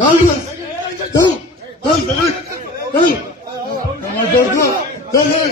కాంగ్రెస్ చల్ చల్ చల్ చల్ మాట్లాడుకో చల్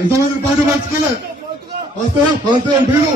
ఎంతమంది పార్టీ పంచుకోలే మీరు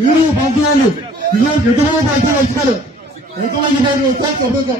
మీరు పంచుకోండి మీరు ఎంతమంది పార్టీ పంచుకోలే ఎంతమంది పార్టీ వస్తారు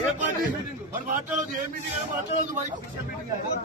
ఏ పార్టీ మరి మాట్లాడదు ఏ మీటింగ్ అయినా మాట్లాడదు మైక్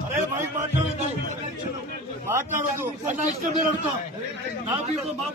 అరే మైక్ మాట్లాడద్దు మాట్లాడద్దు. అన్న ఇష్టం నేను అడుగుతా నా మా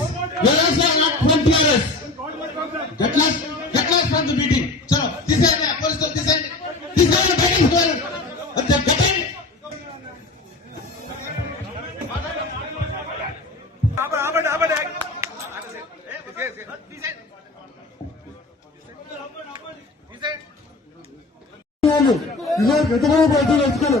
ఎంతమంది పార్టీ పంచుకోలే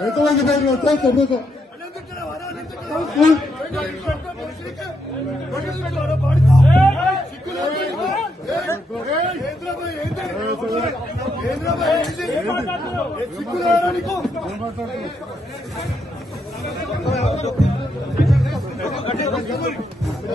ఎంతమంది పార్టీ వస్తే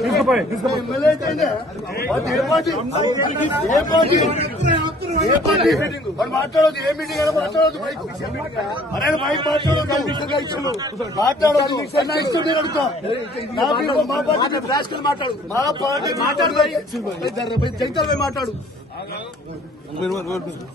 చెప్పండి ఎమ్మెల్యే అయితేనే వాడు ఏ పార్టీ ఏ పార్టీ? ఏ పార్టీ? వాడు మాట్లాడదు ఏ మీటింగ్ అయినా మాట్లాడదు అరే మాట్లాడదు మాట్లాడదు అడుగుతా. మా పార్టీ మాట్లాడు మా పార్టీ మాట్లాడదు జగితాలు మాట్లాడు.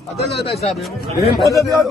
అర్థం కదా సార్ ఏం పద్ధతి కాదు.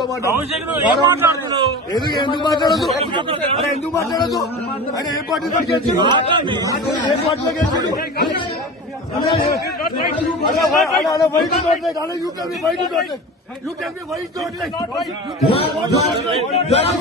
ఎందుకు ఎందుకు మాట్లాడదు అరే ఎందుకు మాట్లాడదు ఆయన ఏ పార్టీ తోటి గెలిచిండు? ఏ పార్టీలో గెలిచిండు? అరే, అరే, అరే, అరే, why you don't like? అరే, you tell me why you don't like? You tell me why you don't like? You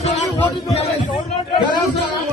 tell me what you don't like?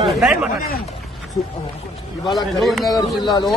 తీసేయండి. ఇవాళ కరీంనగర్ జిల్లాలో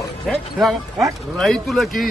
రైతులకి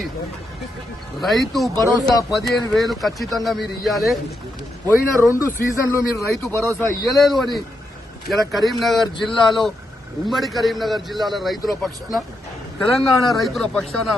రైతు భరోసా పదిహేను వేలు ఖచ్చితంగా మీరు ఇవ్వాలి పోయిన రెండు సీజన్లు మీరు రైతు భరోసా ఇవ్వలేదు అని ఇలా కరీంనగర్ జిల్లాలో ఉమ్మడి కరీంనగర్ జిల్లాలో రైతుల పక్షాన తెలంగాణ రైతుల పక్షాన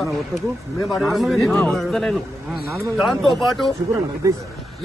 మేము దాంతో పాటు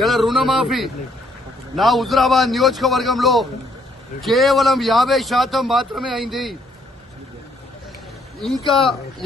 ఇలా రుణమాఫీ నా హుజరాబాద్ నియోజకవర్గంలో కేవలం యాభై శాతం మాత్రమే అయింది. ఇంకా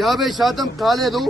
యాభై శాతం కాలేదు.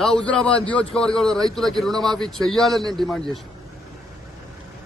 నా హుజరాబాద్ నియోజకవర్గంలో రైతులకి రుణమాఫీ చెయ్యాలని నేను డిమాండ్ చేశాను.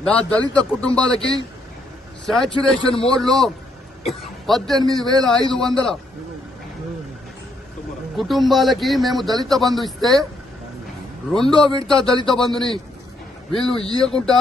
నా దళిత కుటుంబాలకి శాచ్యురేషన్ మోడ్లో పద్దెనిమిది వేల ఐదు వందల కుటుంబాలకి మేము దళిత బంధు ఇస్తే రెండో విడత దళిత బంధుని వీళ్ళు ఇయ్యకుండా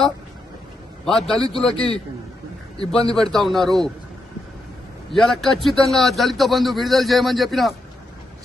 మా దళితులకి ఇబ్బంది పెడతా ఉన్నారు. ఇలా ఖచ్చితంగా దళిత బంధు విడుదల చేయమని చెప్పిన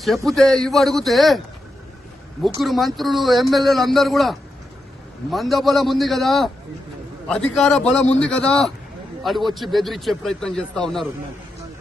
చెప్తే ఇవ్వడిగితే ముగ్గురు మంత్రులు ఎమ్మెల్యేలు అందరు కూడా మంద బలం ఉంది కదా అధికార బలం ఉంది కదా అని వచ్చి బెదిరించే ప్రయత్నం చేస్తా ఉన్నారు.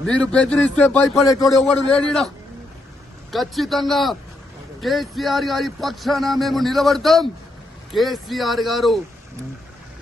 మీరు బెదిరిస్తే భయపడేటోడు ఎవడు లేడీడా? ఖచ్చితంగా కేసీఆర్ గారి పక్షాన మేము నిలబడతాం. కేసీఆర్ గారు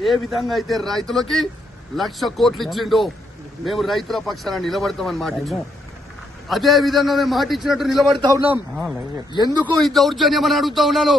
ఏ విధంగా అయితే రైతులకి లక్ష కోట్లు ఇచ్చిండో మేము రైతుల పక్షాన నిలబడతామని మాట అదే విధంగా మేము మాట ఇచ్చినట్టు నిలబడతా ఉన్నాం. ఎందుకు ఈ దౌర్జన్యం అని అడుగుతా ఉన్నాను?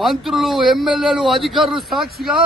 మంత్రులు ఎమ్మెల్యేలు అధికారులు సాక్షిగా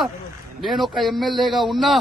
నేను ఒక ఎమ్మెల్యేగా ఉన్నా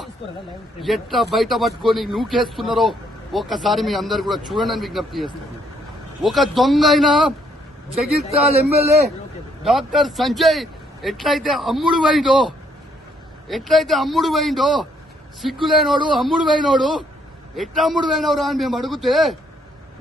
ఎట్లా బయట పట్టుకొని నూకేస్తున్నారో ఒక్కసారి మీ అందరు కూడా చూడండి విజ్ఞప్తి చేస్తున్నాను. ఒక దొంగ అయినా జగిత్యాల ఎమ్మెల్యే డాక్టర్ సంజయ్ ఎట్లయితే అమ్ముడు పోయిండో ఎట్లయితే అమ్ముడు పోయిండో సిగ్గులేనోడు అమ్ముడు పోయినోడు ఎట్లా అమ్ముడు పోయినవరా అని మేము అడిగితే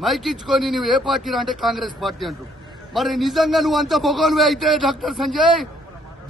మైకిచ్చుకొని నువ్వు ఏ పార్టీ అంటే కాంగ్రెస్ పార్టీ అంటూ మరి నిజంగా నువ్వు అంత పొగలు అయితే డాక్టర్ సంజయ్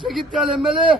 జగిత్యాల ఎమ్మెల్యే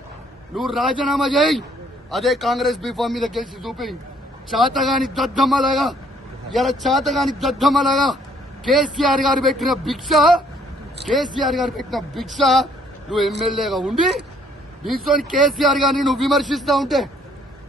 నువ్వు రాజీనామా చేయి. అదే కాంగ్రెస్ బీఫామ్ మీద గెలిచి చూపి చాతగాని దద్దమ్మలాగా ఇలా చాతగాని దద్దమ్మలాగా కేసీఆర్ గారు పెట్టిన భిక్ష కేసీఆర్ గారు పెట్టిన భిక్ష నువ్వు ఎమ్మెల్యేగా ఉండి దీంతో కేసీఆర్ గారిని నువ్వు విమర్శిస్తూ ఉంటే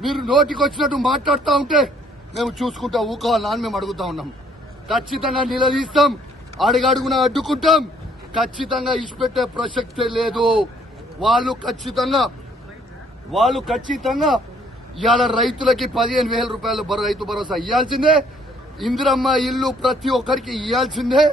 మీరు నోటికొచ్చినట్టు మాట్లాడుతూ ఉంటే మేము చూసుకుంటా ఊకోవాలా అని మేము అడుగుతా ఉన్నాం. ఖచ్చితంగా నిలదీస్తాం అడుగడుగున అడ్డుకుంటాం. ఖచ్చితంగా ఇచ్చిపెట్టే ప్రసక్తే లేదు. వాళ్ళు ఖచ్చితంగా వాళ్ళు ఖచ్చితంగా ఇవాళ రైతులకి పదిహేను వేల రూపాయలు రైతు భరోసా ఇవ్వాల్సిందే ఇందిరమ్మ ఇల్లు ప్రతి ఒక్కరికి ఇవ్వాల్సిందే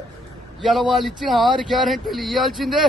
ఇవాళ వాళ్ళు ఇచ్చిన ఆరు గ్యారెంటీలు ఇవ్వాల్సిందే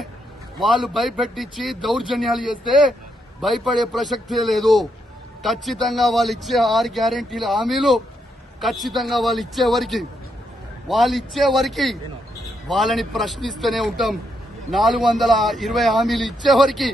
వాళ్ళు భయపెట్టించి దౌర్జన్యాలు చేస్తే భయపడే ప్రసక్తే లేదు. ఖచ్చితంగా వాళ్ళు ఇచ్చే ఆరు గ్యారెంటీల హామీలు ఖచ్చితంగా వాళ్ళు ఇచ్చే వరకు వాళ్ళు ఇచ్చే వరకు వాళ్ళని ప్రశ్నిస్తూనే ఉంటాం. నాలుగు వందల ఇరవై హామీలు ఇచ్చే వరకు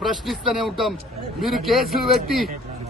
ప్రశ్నిస్తూనే ఉంటాం. మీరు కేసులు పెట్టి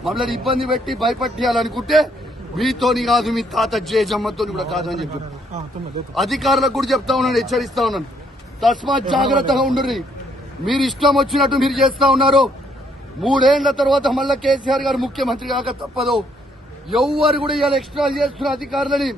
మమ్మల్ని ఇబ్బంది పెట్టి భయపట్టేయాలనుకుంటే మీతోని కాదు మీ తాత జేజమ్మతో కూడా కాదు అని చెప్పి. అధికారులకు కూడా చెప్తా ఉన్నాను హెచ్చరిస్తా ఉన్నాను. తస్మాత్ జాగ్రత్తగా ఉండుర్రి. మీరు ఇష్టం వచ్చినట్టు మీరు చేస్తా ఉన్నారు. మూడేళ్ళ తర్వాత మళ్ళా కేసీఆర్ గారు ముఖ్యమంత్రి కాక తప్పదు. ఎవ్వరు కూడా ఇవాళ ఎక్స్ట్రా చేస్తున్న అధికారులని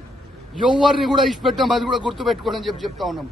ఎవరిని కూడా ఇష్టపెట్టాం అది కూడా గుర్తుపెట్టుకోండి అని చెప్పి చెప్తా ఉన్నాం.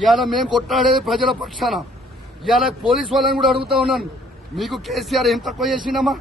ఇవాళ మేము కొట్లాడేది ప్రజల పక్షాన. ఇవాళ పోలీస్ వాళ్ళని కూడా అడుగుతా ఉన్నాను. మీకు కేసీఆర్ ఏం తక్కువ చేసిండమ్మా?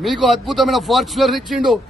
మీకు అద్భుతమైన ఫార్చునర్ ఇచ్చిండు.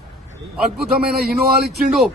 అద్భుతమైన ఇనోవాలు ఇచ్చిండు.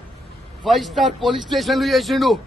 ఫైవ్ స్టార్ పోలీస్ స్టేషన్లు చేసిండు.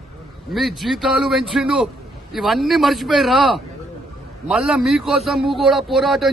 మీ జీతాలు పెంచిండు. ఇవన్నీ మర్చిపోయిరా మళ్ళా మీకోసం నువ్వు కూడా పోరాటం